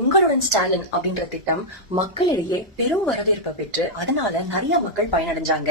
உங்களுடன் ஸ்டாலின் அப்படின்ற திட்டம் மக்களிடையே பெரும் வரவேற்பை பெற்று அதனால நிறைய மக்கள் பயனடைஞ்சாங்க.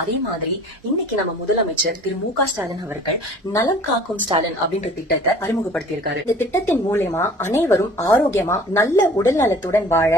அதே மாதிரி இன்னைக்கு நம்ம முதலமைச்சர் திரு மு க ஸ்டாலின் அவர்கள் நலம் காக்கும் ஸ்டாலின் அப்படின்ற திட்டத்தை அறிமுகப்படுத்தியிருக்காரு. இந்த திட்டத்தின் மூலயமா அனைவரும் ஆரோக்கியமா நல்ல உடல் நலத்துடன் வாழ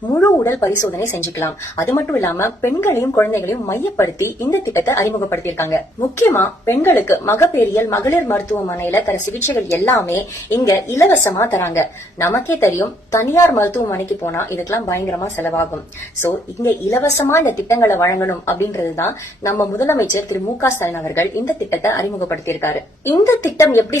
முழு உடல் பரிசோதனை செஞ்சுக்கலாம். அது மட்டும் இல்லாம பெண்களையும் குழந்தைகளையும் மையப்படுத்தி இந்த திட்டத்தை அறிமுகப்படுத்தியிருக்காங்க. முக்கியமா பெண்களுக்கு மகப்பேறியல் மகளிர் மருத்துவமனையில தர சிகிச்சைகள் எல்லாமே இங்க இலவசமா தராங்க. நமக்கே தெரியும் தனியார் மருத்துவமனைக்கு போனா இதுக்கெல்லாம் பயங்கரமா செலவாகும். சோ இங்க இலவசமா இந்த திட்டங்களை வழங்கணும் அப்படின்றதுதான் நம்ம முதலமைச்சர் திரு மு க ஸ்டாலின் அவர்கள் இந்த திட்டத்தை அறிமுகப்படுத்தியிருக்காரு. இந்த திட்டம் எப்படி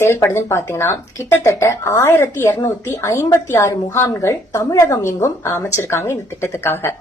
செயல்படுதுன்னு பாத்தீங்கன்னா கிட்டத்தட்ட ஆயிரத்தி இருநூத்தி ஐம்பத்தி ஆறு முகாம்கள் தமிழகம் எங்கும் அமைச்சிருக்காங்க இந்த திட்டத்துக்காக.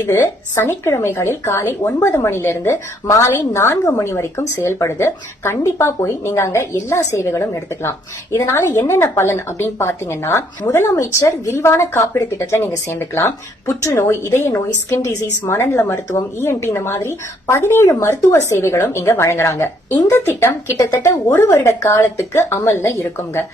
இது சனிக்கிழமைகளில் காலை ஒன்பது மணிலிருந்து மாலை நான்கு மணி வரைக்கும் செயல்படுது. கண்டிப்பா போய் நீங்க அங்க எல்லா சேவைகளும் எடுத்துக்கலாம். இதனால என்னென்ன பலன் அப்படின்னு பாத்தீங்கன்னா முதலமைச்சர் விரிவான காப்பீடு திட்டத்துல நீங்க சேர்ந்துக்கலாம். புற்றுநோய் இதய நோய் ஸ்கின் டிசீஸ் மனநல மருத்துவம் இஎன்டி இந்த மாதிரி பதினேழு மருத்துவ சேவைகளும் இங்க வழங்குறாங்க. இந்த திட்டம் கிட்டத்தட்ட ஒரு வருட காலத்துக்கு அமல்ல இருக்குங்க.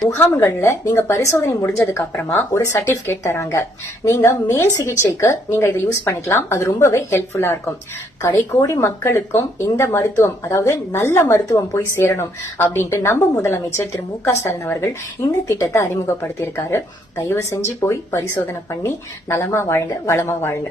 முகாம்கள்ல நீங்க பரிசோதனை முடிஞ்சதுக்கு அப்புறமா ஒரு சர்டிபிகேட் தராங்க. நீங்க மேல் சிகிச்சைக்கு நீங்க இதை யூஸ் பண்ணிக்கலாம். அது ரொம்பவே ஹெல்ப்ஃபுல்லா இருக்கும். கடைக்கோடி மக்களுக்கும் இந்த மருத்துவம் அதாவது நல்ல மருத்துவம் போய் சேரணும் அப்படின்ட்டு நம்ம முதலமைச்சர் திரு மு க ஸ்டாலின் அவர்கள் இந்த திட்டத்தை அறிமுகப்படுத்தியிருக்காரு. தயவு செஞ்சு செஞ்சு போய் பரிசோதனை பண்ணி நலமா வாழுங்க வளமா வாழுங்க